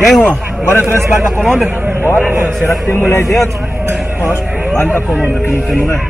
E aí, Juan, bora entrar nesse baile da Colômbia? Bora, mano. Será que tem mulher dentro? Lógico, baile da Colômbia, que não tem mulher.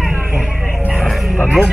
Tá bom?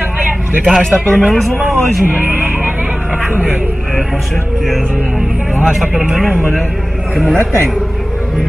Tem que arrastar pelo menos uma hoje, mano. É, com certeza. Vamos arrastar pelo menos uma, né? Porque mulher tem.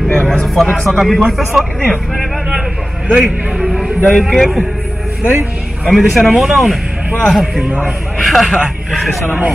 É, mas o foda é que só cabe duas pessoas aqui dentro. E daí? Daí o quê, pô? E daí? Vai me deixar na mão não, né? Claro que não. Deixa deixar na mão.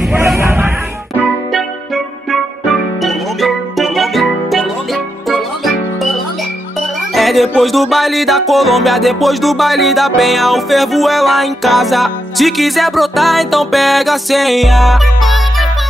É depois do baile da Colômbia, depois do baile da Penha, o fervo é lá em casa. Se quiser brotar, então pega a senha.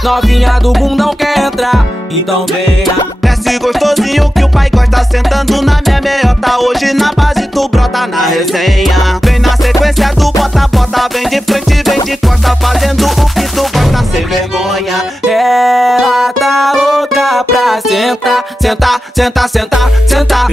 Novinha do bundão quer entrar, então venha. Desce gostosinho que o pai gosta sentando na minha meiota Hoje na base tu brota na resenha Vem na sequência do bota, bota Vem de frente, vem de costa Fazendo o que tu gosta sem vergonha Ela sentar, sentar, sentar, sentar, sentar.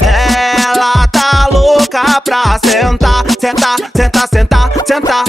Ela tá louca pra sentar. Sentar, sentar, sentar, sentar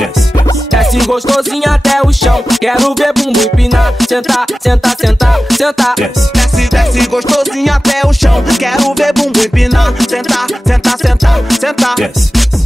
Desce gostosinha até o chão, quero ver bumbum empinar. Sentar, sentar, sentar, sentar. Desce, desce gostosinho até o chão. Quero ver bumbum empinar Sentar, sentar, sentar, sentar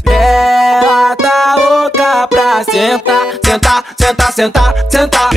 Ela tá louca pra sentar, Sentar, sentar, sentar, sentar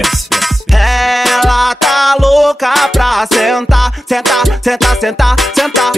louca pra sentar Sentar, sentar, sentar, sentar.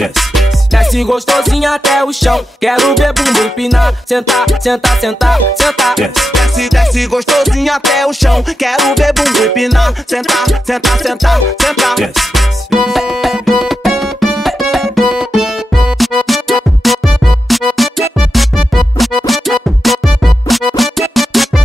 Desce gostosinha até o chão, quero ver bumbum empinar. Sentar, sentar, sentar, sentar. Desce, desce gostosinho até o chão. Quero ver bumbum empinar Sentar, sentar, sentar, sentar.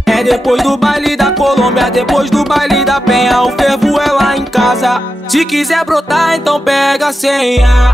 É depois do Colômbia, depois do baile da Penha, o fervo é lá em casa. Se quiser brotar, então pega a senha.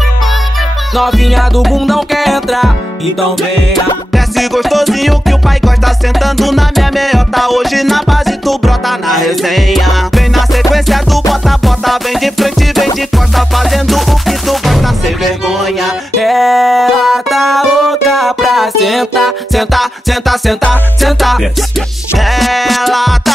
Novinha do bundão quer entrar, então venha. Desce gostosinho que o pai gosta Sentando na minha meiota Hoje na base tu brota na resenha Vem na sequência do bota, bota Vem de frente, vem de costa Fazendo o que tu gosta sem vergonha Ela tá louca pra sentar, Sentar, sentar, sentar, sentar Ela tá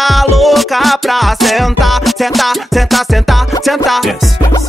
pra sentar Sentar, sentar, sentar, sentar.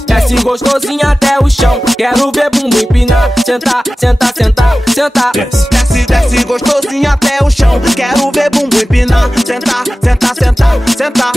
Desce gostosinha até o chão. Quero ver bumbum empinar. Sentar, sentar, sentar, sentar. Desce, desce gostosinho até o chão. Quero ver bumbum empinar Sentar, sentar, sentar, sentar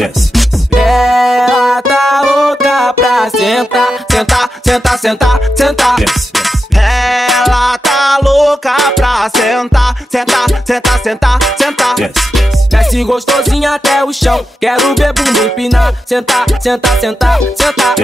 Ela tá louca pra sentar, Sentar, sentar, sentar, sentar Ela tá louca pra sentar. Sentar, sentar, sentar, sentar desce gostosinha até o chão. Quero ver bumbum empinar. Sentar, sentar, sentar, sentar.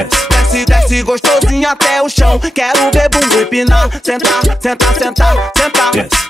Desce, desce gostosinho até o chão Quero ver bumbum empinar Sentar, sentar, sentar, sentar